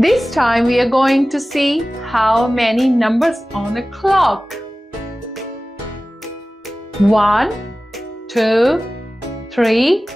This time we are going to see how many numbers on a clock. One, two, three,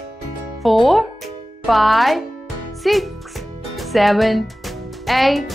four, five, six, seven, eight,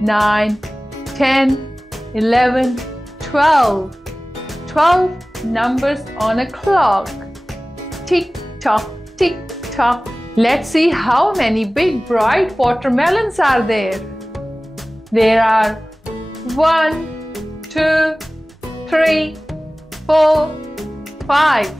nine, ten, eleven, twelve. Twelve numbers on a clock. Tick tock, tick tock. Let's see how many big bright watermelons are there. There are one, two, three, four, five.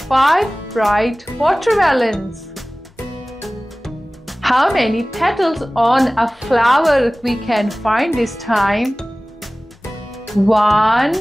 Five bright watermelons. How many petals on a flower we can find this time? One,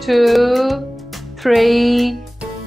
two, three,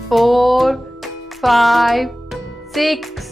four, five, six,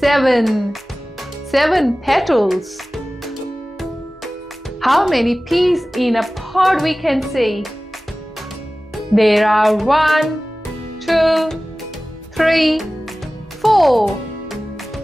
seven. Seven petals. How many peas in a pod we can see? There are one, two, three, four.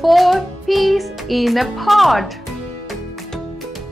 Four peas in a pod.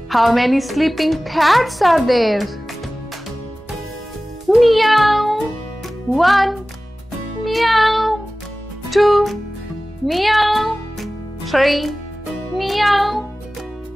How many sleeping cats are there? Meow. One. Meow. Two. Meow. Three. Meow.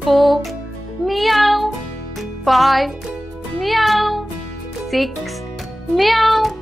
Four. Meow. Five. Meow. Six. Meow.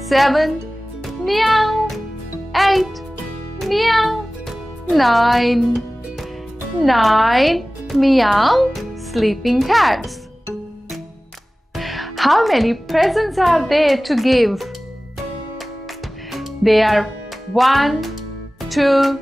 Seven. Meow. Eight. Meow. Nine. Nine. Meow. Sleeping cats. How many presents are there to give? They are one, two,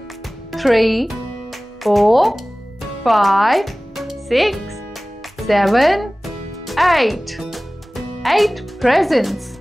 three, four, five, six, seven, eight. Eight presents.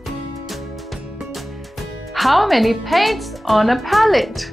How many paints on a palette?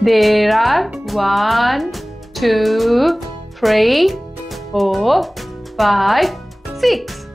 There are one, two, three, four, five, six.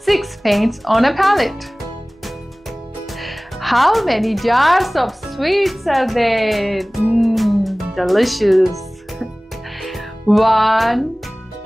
Six paints on a palette. How many jars of sweets are there? Mmm, delicious. One,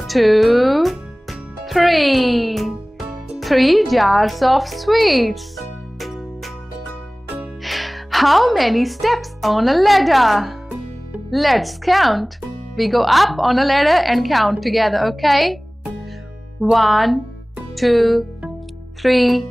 two, three. Three jars of sweets. How many steps on a ladder? Let's count. We go up on a ladder and count together, okay? One, two, three,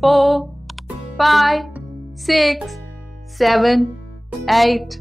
four, five, six, seven, eight,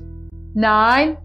nine,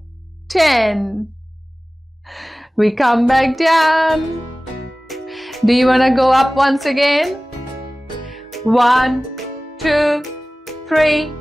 ten. We come back down. Do you want to go up once again? One, two, three,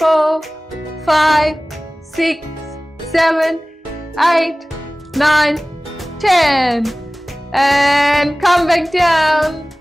four, five, six, seven, eight, nine, ten and come back down.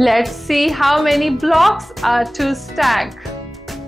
Let's see how many blocks are to stack.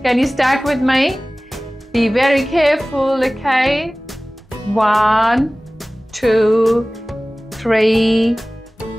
Can you stack with me? Be very careful, okay? One, two, three,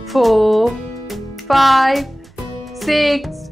four, five, six,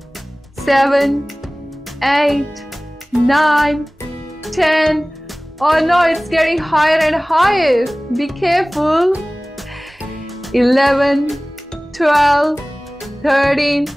seven, eight, nine, ten. Oh no, it's getting higher and higher. Be careful. 11, 12, 13,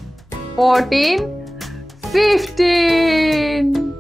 14, 15.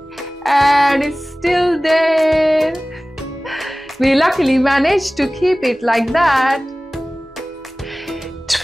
And it's still there. We luckily managed to keep it like that.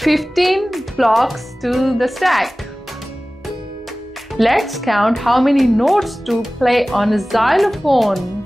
15 blocks to the stack. Let's count how many notes to play on a xylophone.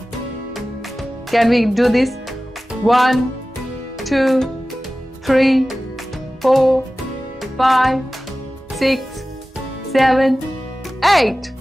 Can we do this? One, two, three, four, five, six, seven, eight.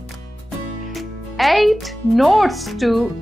Eight notes to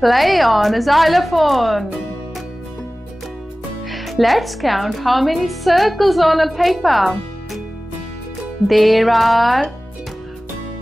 play on a xylophone. Let's count how many circles on a paper. There are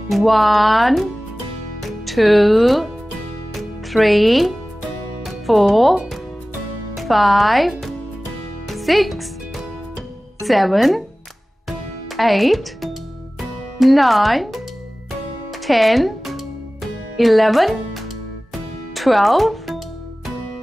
one, two, three, four, five, six, seven, eight, nine, ten, eleven, 12,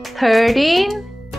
13,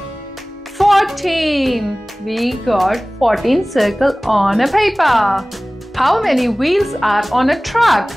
14. We got 14 circles on a paper. How many wheels are on a truck?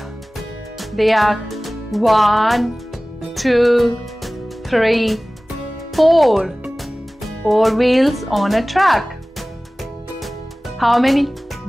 They are one, two, three, four. Four wheels on a truck. How many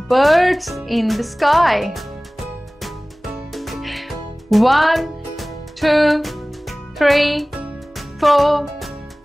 birds in the sky? One, two, three, four,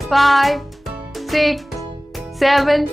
five, six, seven,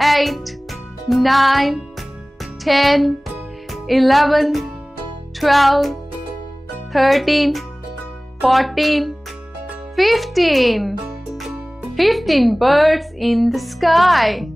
eight, nine, ten, eleven, twelve, thirteen, fourteen, fifteen. Fifteen birds in the sky.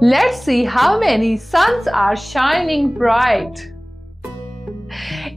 Let's see how many suns are shining bright.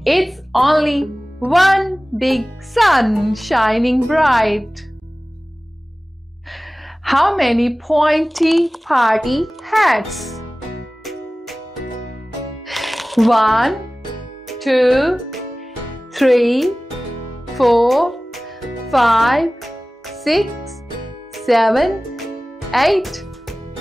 It's only one big sun shining bright. How many pointy party hats? One, two, three, four, five, six, seven, eight,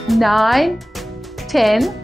nine, ten,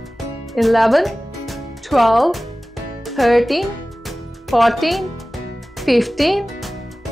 eleven, twelve, thirteen, fourteen, fifteen,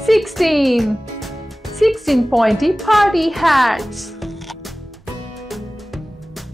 sixteen. 16 pointy party hats.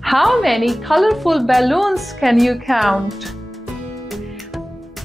How many colorful balloons can you count?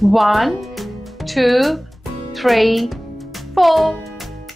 One, two, three, four,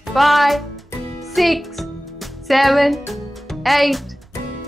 five, six, seven, eight,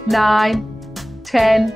nine, ten,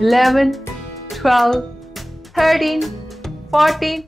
eleven, twelve, thirteen, fourteen,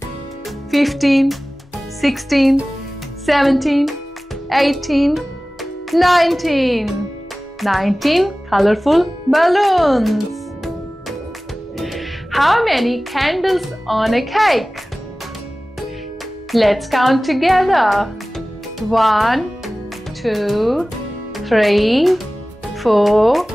fifteen, sixteen, seventeen. 18, 19. 19 colorful balloons. How many candles on a cake? Let's count together. One, two, three, four,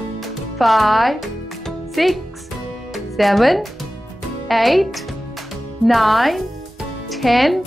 five, six, seven, eight, nine, ten,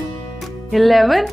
eleven,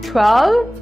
twelve.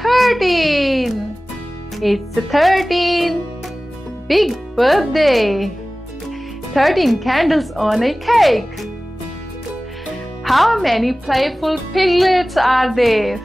13. It's 13. Big birthday. 13 candles on a cake. How many playful piglets are there?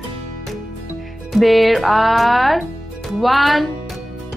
There are one,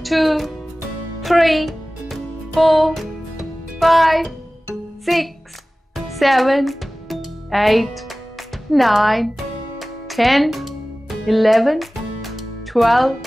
two, three, four, five, six, seven, eight, nine, ten, eleven. 12,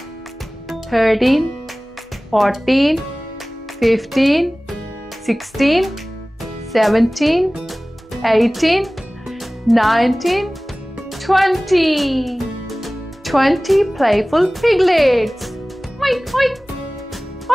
13, 14, 15, 16, 17, 18, 19, 20. 20 playful piglets. Oink, oink,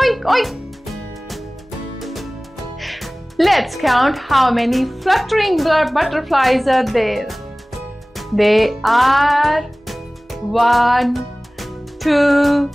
oink, oink. Let's count how many fluttering butterflies are there. They are one, two,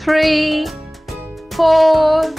three, four,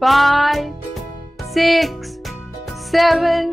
five, six, seven,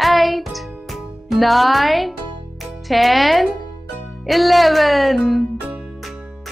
eight, nine, ten, eleven.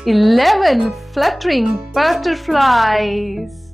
Eleven fluttering butterflies.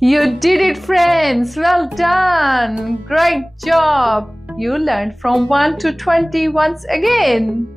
You did it, friends. Well done. Great job. You learned from 1 to 20 once again.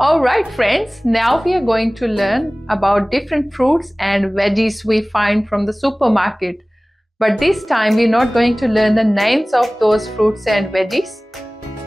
Alright friends, now we are going to learn about different fruits and veggies we find from the supermarket. But this time we're not going to learn the names of those fruits and veggies.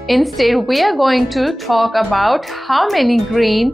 Instead, we are going to talk about how many green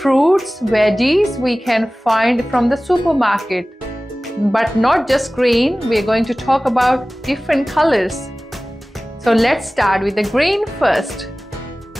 fruits, veggies we can find from the supermarket. But not just green, we're going to talk about different colors. So let's start with the green first.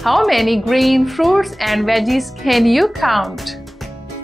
How many green fruits and veggies can you count?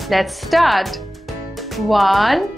Let's start. One,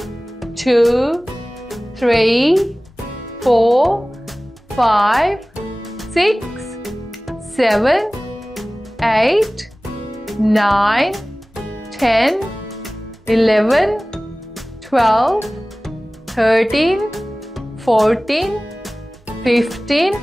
two, three, four, five, six, seven, eight, nine, ten, eleven, twelve, thirteen, fourteen, fifteen,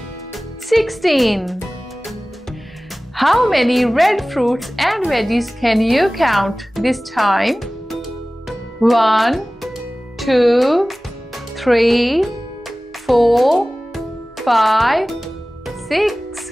sixteen. How many red fruits and veggies can you count this time? One, two, three, four, five, six,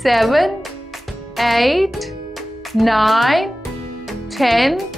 seven, eight, nine, ten,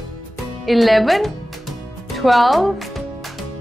eleven, twelve,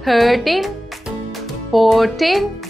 thirteen, fourteen,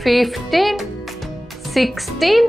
fifteen, sixteen,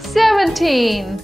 seventeen.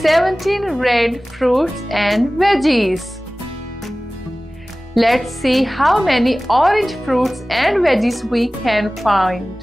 17 red fruits and veggies. Let's see how many orange fruits and veggies we can find.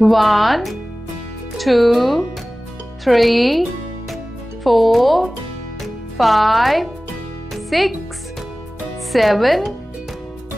One, two, three, four, five, six, seven,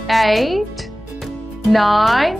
eight, nine,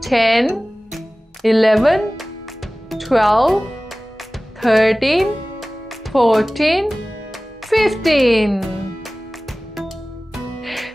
ten, eleven, twelve, thirteen, fourteen, fifteen.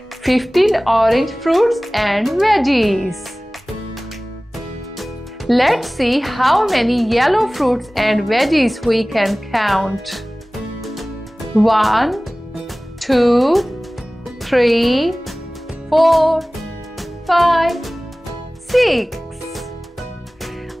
15 orange fruits and veggies. Let's see how many yellow fruits and veggies we can count. 1, 2, 3, 4, 5, 6.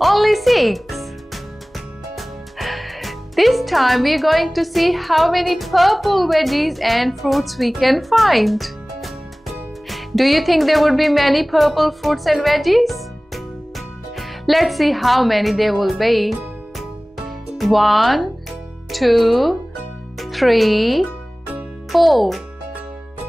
Only 6. This time we're going to see how many purple veggies and fruits we can find. Do you think there would be many purple fruits and veggies? Let's see how many there will be. One, two, three, four,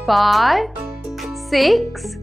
five, six,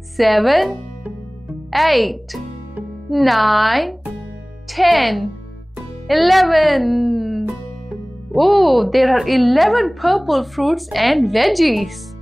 seven, eight, nine, ten, eleven. Oh, there are 11 purple fruits and veggies.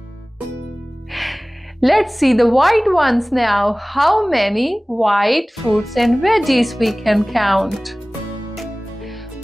Let's see the white ones now. How many white fruits and veggies we can count?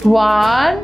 One,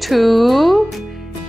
two,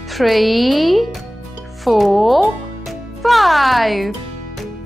three, four, five.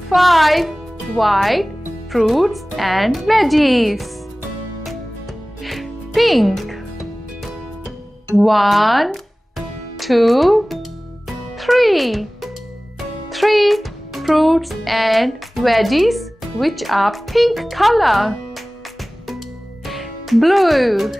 Five white fruits and veggies. Pink. One, two, three. Three fruits and veggies which are pink color. Blue.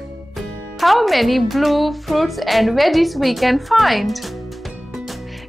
How many blue fruits and veggies we can find?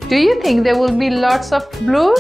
Do you think there will be lots of blue?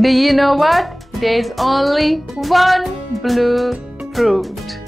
Do you know what? There is only one blue fruit.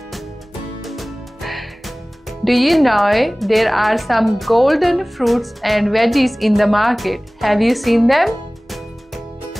Do you know there are some golden fruits and veggies in the market? Have you seen them?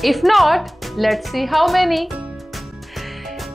If not, let's see how many.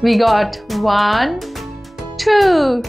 We got one, two,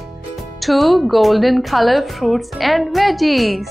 two golden color fruits and veggies.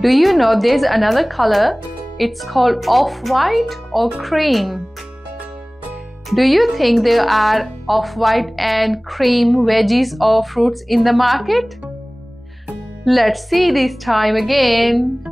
Do you know there's another color? It's called off-white or cream. Do you think there are off-white and cream veggies or fruits in the market? Let's see this time again.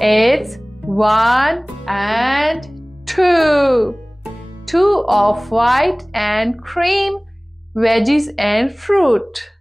It's one and two. Two of white and cream, veggies and fruit.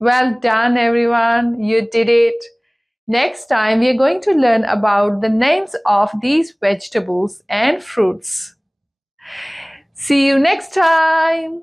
Well done everyone, you did it. Next time we are going to learn about the names of these vegetables and fruits. See you next time.